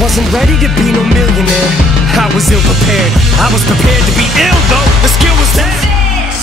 wasn't ready to be no millionaire. I was ill prepared. I was prepared to be ill though. The skill was there. This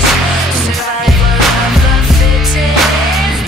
is survival of the fittest.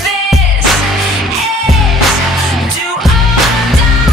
This is do or die.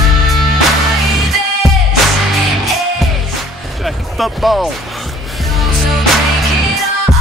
This is football. so take it all.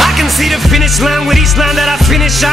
I can see the finish line with each line that I finish. I'm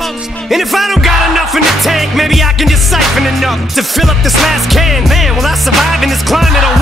And if I don't got enough in the tank, maybe I can just siphon enough to fill up this last can. Man, will I survive in this climate?